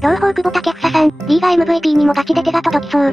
両方久保建英さん、リーガ MVP にもガチで手が届きそう。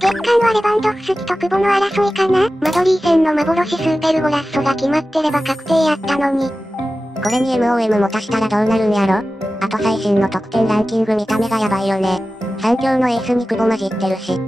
月間はレバンドフスキと久保の争いかなマドリー戦の幻スーペルゴラッソが決まってれば確定やったのに。これに MOM も足したらどうなるんやろあと最新の得点ランキング見た目がやばいよね。三強のエースに久保混じってるし。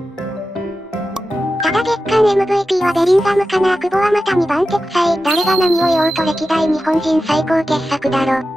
ただ月間 MVP はベリンガムかな久保はまた2番手臭い。誰が何を言おうと歴代日本人最高傑作だろ。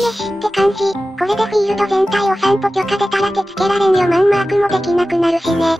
はいメッシって感じ。これでフィールド全体を散歩許可出たら手つけられんよマンマークもできなくなるしね。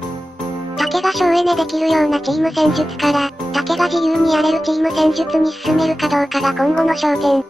竹が省エネできるようなチーム戦術から、竹が自由にやれるチーム戦術に進めるかどうかが今後の焦点。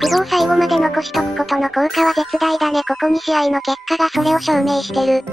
久保を最後まで残しとくことの効果は絶大だね。ここ2試合の結果がそれを証明してる。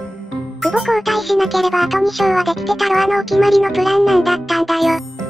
久保交代しなければあと2勝はできてたろあのお決まりのプランなんだったんだよ。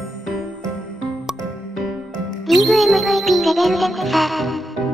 リーグ MVP レベルでさ。